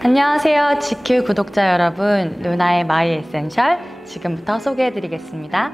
안녕하세요. GQ 구독자 여러분. 루나의 my essential 지금부터 소개해 드리겠습니다.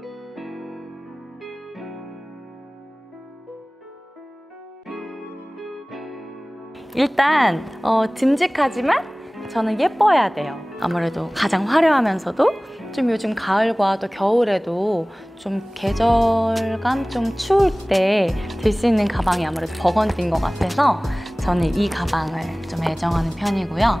일단 어, 듬직하지만 저는 예뻐야 돼요. 아무래도 가장 화려하면서도 좀 요즘 가을과 또 겨울에도 좀 계절감 좀 추울 때 들 수 있는 가방이 아무래도 burgundy인 것 같아서 저는 이 가방을 좀 애정하는 편이고요.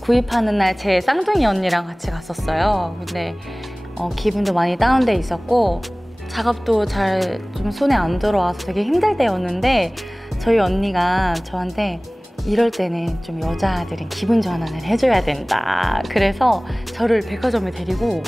구입하는 날 제 쌍둥이 언니랑 같이 갔었어요. 근데 어, 기분도 많이 다운돼 있었고 작업도 잘 좀 손에 안 들어와서 되게 힘들 때였는데 저희 언니가 저한테 이럴 때는 좀 여자들은 기분 전환을 해줘야 된다. 그래서 저를 백화점에 데리고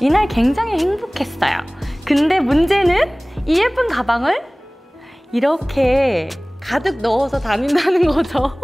이날 굉장히 행복했어요. 근데 문제는 이 예쁜 가방을 이렇게 가득 넣어서 다닌다는 거죠.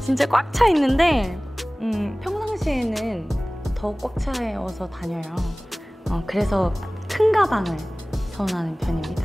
진짜 꽉 차 있는데 음, 평상시에는 더 꽉 차여서 다녀요. 어, 그래서 큰 가방을 선호하는 편입니다.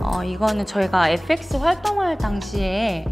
어, 이거는 저희가 FX 활동할 당시에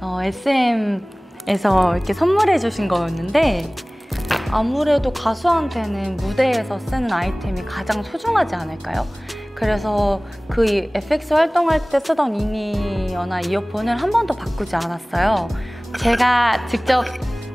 어, SM에서 이렇게 선물해 주신 거였는데 아무래도 가수한테는 무대에서 쓰는 아이템이 가장 소중하지 않을까요? 그래서 그 FX 활동할 때 쓰던 이니어나 이어폰을 한 번도 바꾸지 않았어요. 제가 직접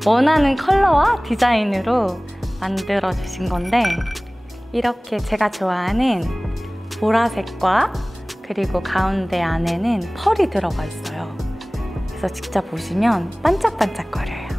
원하는 컬러와 디자인으로 만들어 주신 건데 이렇게 제가 좋아하는 보라색과 그리고 가운데 안에는 펄이 들어가 있어요. 그래서 직접 보시면 반짝반짝거려요.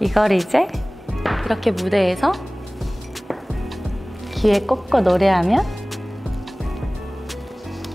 이걸 이제 이렇게 무대에서 귀에 꽂고 노래하면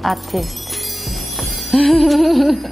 아티스트.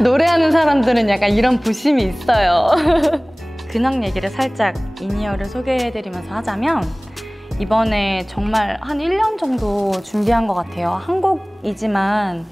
노래하는 사람들은 약간 이런 부심이 있어요. 근황 얘기를 살짝 이니어를 소개해드리면서 하자면 이번에 정말 한 1년 정도 준비한 것 같아요. 한 곡이지만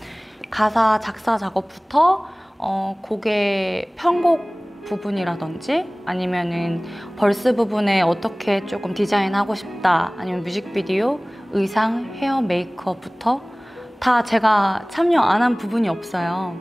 가사 작사 작업부터 어, 곡의 편곡 부분이라든지 아니면은 verse 부분에 어떻게 조금 디자인하고 싶다 아니면 뮤직비디오, 의상, 헤어 메이크업부터 다 제가 참여 안 한 부분이 없어요.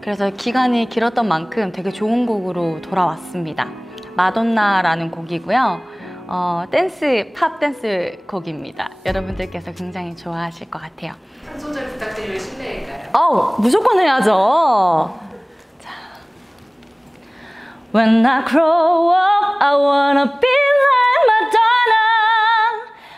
그래서 기간이 길었던 만큼 되게 좋은 곡으로 돌아왔습니다. 마돈나라는 곡이고요. 어, 댄스, 팝 댄스 곡입니다. 여러분들께서 굉장히 좋아하실 것 같아요. 한 소절 부탁드리면 실례일까요? 어, 무조건 해야죠. 자. When I grow up, I wanna be like Madonna,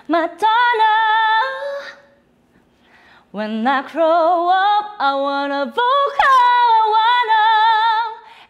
Madonna. When I grow up, I wanna vocal, I wanna,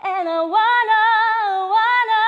and I wanna, wanna.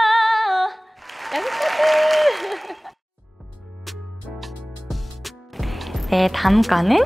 네, 다음 거는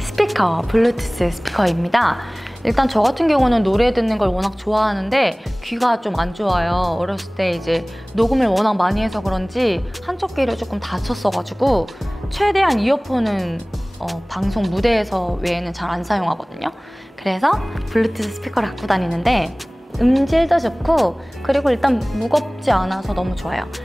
스피커, 블루투스 스피커입니다. 일단 저 같은 경우는 노래 듣는 걸 워낙 좋아하는데 귀가 좀 안 좋아요. 어렸을 때 이제 녹음을 워낙 많이 해서 그런지 한쪽 귀를 조금 다쳤어가지고 최대한 이어폰은 어, 방송 무대에서 외에는 잘 안 사용하거든요. 그래서 블루투스 스피커를 갖고 다니는데 음질도 좋고 그리고 일단 무겁지 않아서 너무 좋아요.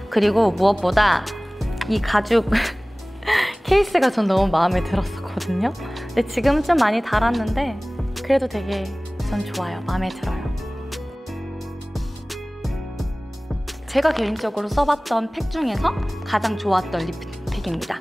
그리고 무엇보다 이 가죽 케이스가 전 너무 마음에 들었었거든요. 근데 지금은 좀 많이 닳았는데 그래도 되게 전 좋아요. 마음에 들어요. 제가 개인적으로 써봤던 팩 중에서 가장 좋았던 lip팩입니다.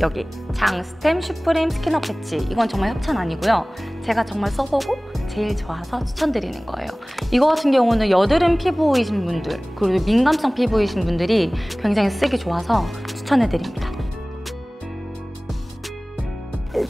여기 장 stem supreme 스키너 patch 이건 정말 협찬 아니고요. 제가 정말 써보고 제일 좋아서 추천드리는 거예요. 이거 같은 경우는 여드름 피부이신 분들 그리고 민감성 피부이신 분들이 굉장히 쓰기 좋아서 추천해드립니다.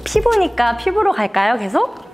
피부니까 피부로 갈까요? 계속?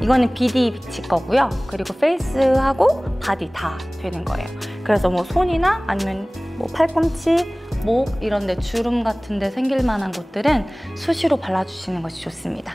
이거는 BD 비치 거고요. 그리고 face하고 body 다 되는 거예요. 그래서 뭐 손이나 아니면 뭐 팔꿈치, 목 이런 데 주름 같은 데 생길 만한 곳들은 수시로 발라주시는 것이 좋습니다.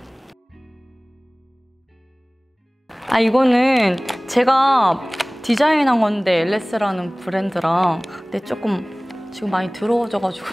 아 이거는 제가 디자인한 건데 LS라는 브랜드랑 근데 조금 지금 많이 더러워져가지고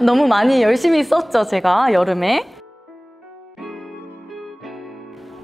너무 많이 열심히 썼죠 제가 여름에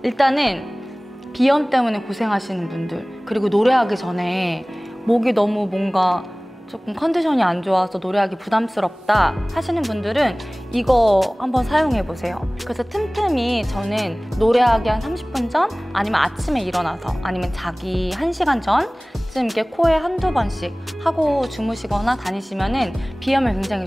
일단은 비염 때문에 고생하시는 분들 그리고 노래하기 전에 목이 너무 뭔가 조금 컨디션이 안 좋아서 노래하기 부담스럽다 하시는 분들은 이거 한번 사용해 보세요. 그래서 틈틈이 저는 노래하기 한 30분 전 아니면 아침에 일어나서 아니면 자기 1시간 전쯤 이렇게 코에 한두 번씩 하고 주무시거나 다니시면 은 비염에 굉장히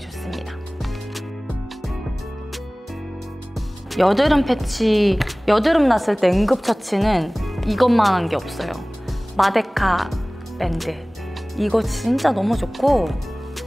좋습니다. 여드름 패치, 여드름 났을 때 응급처치는 이것만 한 게 없어요. 마데카 밴드. 이거 진짜 너무 좋고,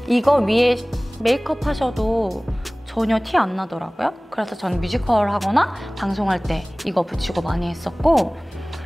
이거 위에 메이크업 하셔도 전혀 티 안 나더라고요. 그래서 저는 뮤지컬 하거나 방송할 때 이거 붙이고 많이 했었고,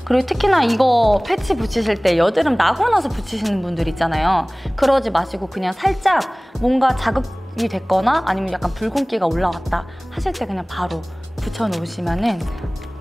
그리고 특히나 이거 패치 붙이실 때 여드름 나고 나서 붙이시는 분들 있잖아요. 그러지 마시고 그냥 살짝 뭔가 자극이 됐거나 아니면 약간 붉은기가 올라왔다 하실 때 그냥 바로 붙여 놓으시면 은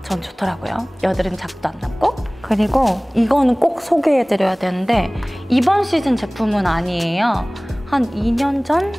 전 좋더라고요. 여드름 자국도 안 남고. 그리고 이거는 꼭 소개해 드려야 되는데 이번 시즌 제품은 아니에요. 한 2년 전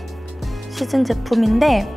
시즌 제품인데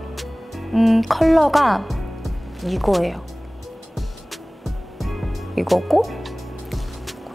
음, 컬러가 이거예요. 이거고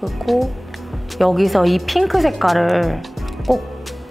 그리고 여기서 이 핑크 색깔을 꼭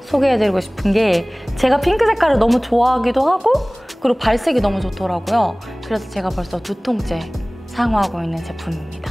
소개해드리고 싶은 게 제가 핑크 색깔을 너무 좋아하기도 하고 그리고 발색이 너무 좋더라고요. 그래서 제가 벌써 두 통째 사용하고 있는 제품입니다.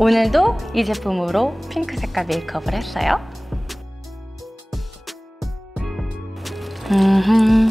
오늘도 이 제품으로 핑크 색깔 메이크업을 했어요. 음흠.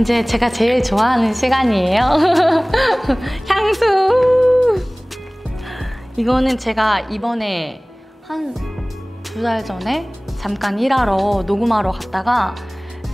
이제 제가 제일 좋아하는 시간이에요. 향수! 이거는 제가 이번에 한 두 달 전에 잠깐 일하러 녹음하러 갔다가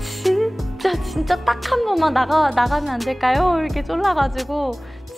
진짜 진짜 딱 한 번만 나가 나가면 안 될까요? 이렇게 쫄라가지고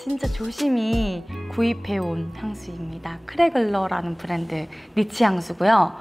진짜 조심히 구입해온 향수입니다. 크레글러라는 브랜드 리치 향수고요.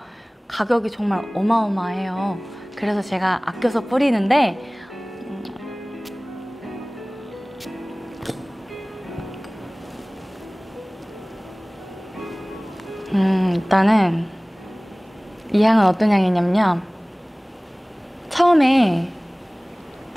가격이 정말 어마어마해요. 그래서 제가 아껴서 뿌리는데 음, 일단은 이 향은 어떤 향이냐면요. 처음에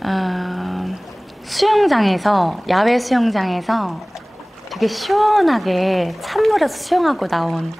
어, 수영장에서 야외 수영장에서 되게 시원하게 찬물에서 수영하고 나온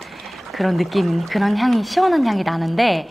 그런 느낌, 그런 향이 시원한 향이 나는데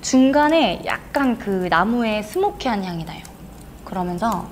중간에 약간 그 나무의 스모키한 향이 나요. 그러면서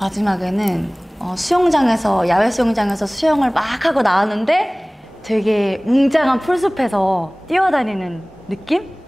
마지막에는 어, 수영장에서 야외 수영장에서 수영을 막 하고 나왔는데 되게 웅장한 풀숲에서 뛰어다니는 느낌?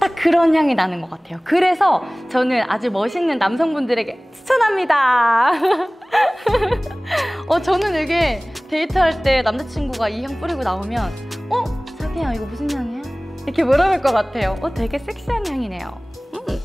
딱 그런 향이 나는 것 같아요. 그래서 저는 아주 멋있는 남성분들에게 추천합니다. 어, 저는 이게 데이트할 때 남자친구가 이 향 뿌리고 나오면 어? 자기야 이거 무슨 향이야? 이렇게 물어볼 것 같아요. 어, 되게 섹시한 향이네요. 음.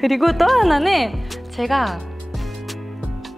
그리고 또 하나는 제가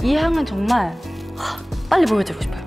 이 향은 정말 하, 빨리 보여드리고 싶어요.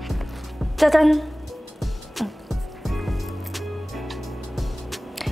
짜잔! 음.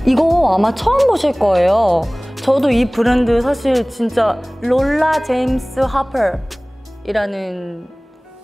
이거 아마 처음 보실 거예요. 저도 이 브랜드 사실 진짜 롤라 제임스 하퍼이라는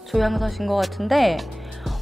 조향사신 것 같은데,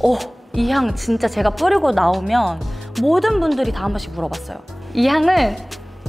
어, 이 향 진짜 제가 뿌리고 나오면 모든 분들이 다 한 번씩 물어봤어요. 이 향은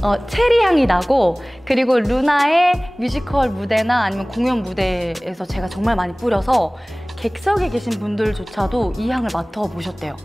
어, 체리 향이 나고 그리고 루나의 뮤지컬 무대나 아니면 공연 무대에서 제가 정말 많이 뿌려서 객석에 계신 분들조차도 이 향을 맡아보셨대요.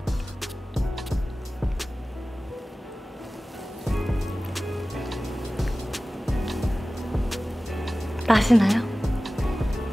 나시나요?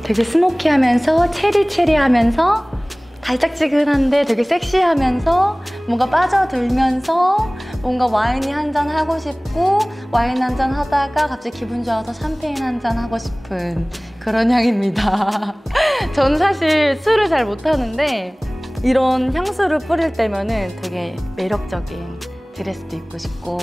되게 스모키하면서 체리체리하면서 달짝지근한데 되게 섹시하면서 뭔가 빠져들면서 뭔가 와인이 한 잔 하고 싶고 와인 한 잔 하다가 갑자기 기분 좋아서 샴페인 한 잔 하고 싶은 그런 향입니다. 저는 사실 술을 잘 못하는데 이런 향수를 뿌릴 때면 은 되게 매력적인 드레스도 입고 싶고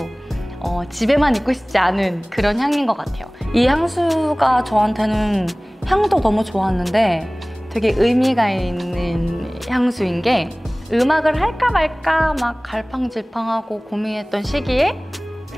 어, 집에만 있고 싶지 않은 그런 향인 것 같아요. 이 향수가 저한테는 향도 너무 좋았는데 되게 의미가 있는 향수인 게 음악을 할까 말까 막 갈팡질팡하고 고민했던 시기에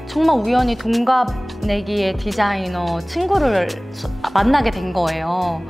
정말 우연히 동갑내기의 디자이너 친구를 수- 만나게 된 거예요.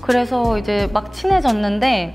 그래서 이제 막 친해졌는데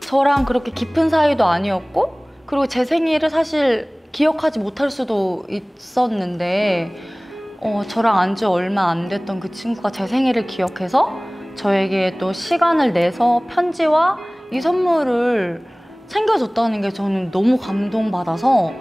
저랑 그렇게 깊은 사이도 아니었고 그리고 제 생일을 사실 기억하지 못할 수도 있었는데 어, 저랑 안 지 얼마 안 됐던 그 친구가 제 생일을 기억해서 저에게 또 시간을 내서 편지와 이 선물을 챙겨줬다는 게 저는 너무 감동받아서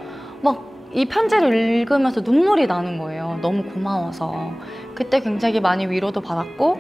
막 이 편지를 읽으면서 눈물이 나는 거예요. 너무 고마워서. 그때 굉장히 많이 위로도 받았고,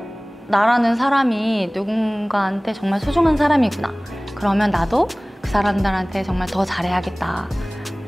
나라는 사람이 누군가한테 정말 소중한 사람이구나. 그러면 나도 그 사람들한테 정말 더 잘해야겠다.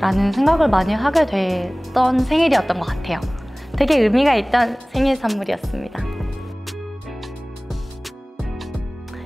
라는 생각을 많이 하게 됐던 생일이었던 것 같아요. 되게 의미가 있던 생일 선물이었습니다.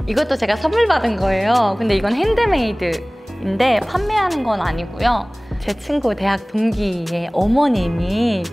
이것도 제가 선물 받은 거예요. 근데 이건 핸드메이드인데 판매하는 건 아니고요. 제 친구 대학 동기의 어머님이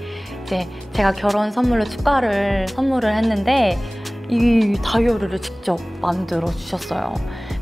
이제 제가 결혼 선물로 축가를 선물을 했는데 이 다이어리를 직접 만들어 주셨어요.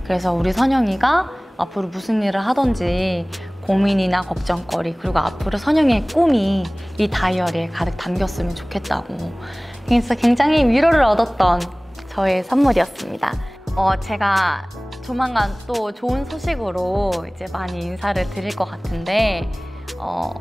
그래서 우리 선영이가 앞으로 무슨 일을 하든지 고민이나 걱정거리 그리고 앞으로 선영이의 꿈이 이 다이어리에 가득 담겼으면 좋겠다고 그래서 굉장히 위로를 얻었던 저의 선물이었습니다. 어, 제가 조만간 또 좋은 소식으로 이제 많이 인사를 드릴 것 같은데 어,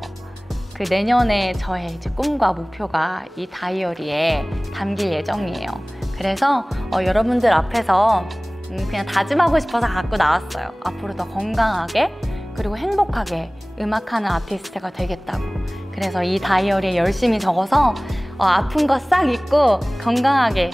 그 내년에 저의 이제 꿈과 목표가 이 다이어리에 담길 예정이에요. 그래서 어, 여러분들 앞에서 음, 그냥 다짐하고 싶어서 갖고 나왔어요. 앞으로 더 건강하게 그리고 행복하게 음악하는 아티스트가 되겠다고. 그래서 이 다이어리에 열심히 적어서 어, 아픈 거 싹 잊고 건강하게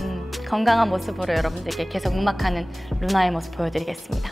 음, 건강한 모습으로 여러분들께 계속 음악하는 루나의 모습 보여드리겠습니다.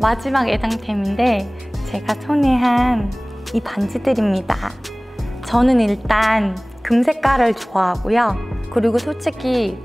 마지막 애장템인데 제가 손에 한 이 반지들입니다. 저는 일단 금 색깔을 좋아하고요. 그리고 솔직히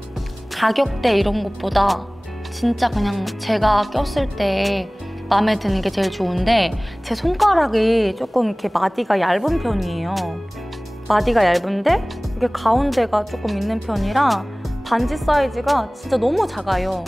가격대 이런 것보다 진짜 그냥 제가 꼈을 때 마음에 드는 게 제일 좋은데 제 손가락이 조금 이렇게 마디가 얇은 편이에요. 마디가 얇은데 이게 가운데가 조금 있는 편이라 반지 사이즈가 진짜 너무 작아요.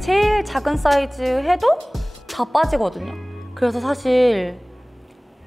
제일 작은 사이즈 해도 다 빠지거든요. 그래서 사실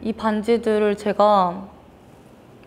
이 반지들을 제가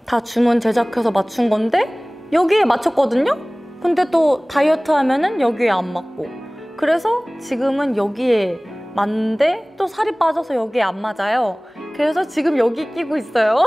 다 주문 제작해서 맞춘 건데 여기에 맞췄거든요? 근데 또 다이어트 하면은 여기에 안 맞고 그래서 지금은 여기에 맞는데 또 살이 빠져서 여기에 안 맞아요. 그래서 지금 여기 끼고 있어요.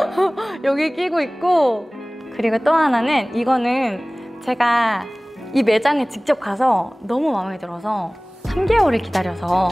여기 끼고 있고 그리고 또 하나는 이거는 제가 이 매장에 직접 가서 너무 마음에 들어서 3개월을 기다려서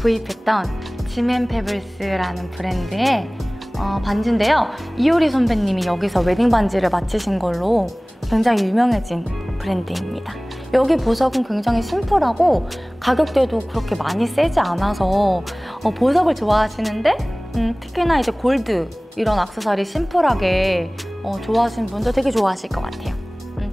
구입했던 지맨페블스라는 브랜드의 어, 반지인데요. 이효리 선배님이 여기서 웨딩 반지를 맞추신 걸로 굉장히 유명해진 브랜드입니다. 여기 보석은 굉장히 심플하고 가격대도 그렇게 많이 세지 않아서 어, 보석을 좋아하시는데 음, 특히나 이제 골드 이런 액세서리 심플하게 어, 좋아하시는 분들 되게 좋아하실 것 같아요. 음,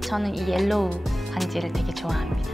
저는 이 yellow 반지를 되게 좋아합니다.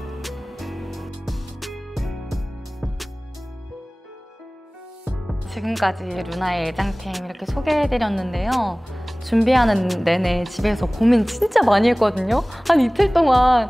지금까지 루나의 애장템 이렇게 소개해드렸는데요. 준비하는 내내 집에서 고민 진짜 많이 했거든요. 한 이틀 동안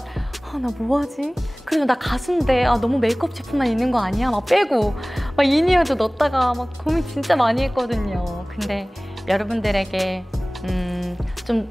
아, 나 뭐하지? 그래도 나 가수인데 아, 너무 메이크업 제품만 있는 거 아니야? 막 빼고 막 in-ear도 넣었다가 막 고민 진짜 많이 했거든요. 근데 여러분들에게 음, 좀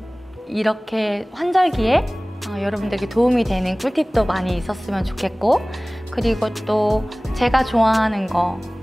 이렇게 환절기에 어, 여러분들에게 도움이 되는 꿀팁도 많이 있었으면 좋겠고 그리고 또 제가 좋아하는 거 어,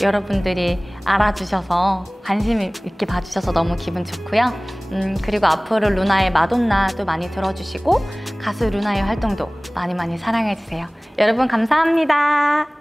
여러분들이 알아주셔서 관심 있게 봐주셔서 너무 기분 좋고요. 음, 그리고 앞으로 루나의 마돈나도 많이 들어주시고 가수 루나의 활동도 많이 많이 사랑해주세요. 여러분 감사합니다.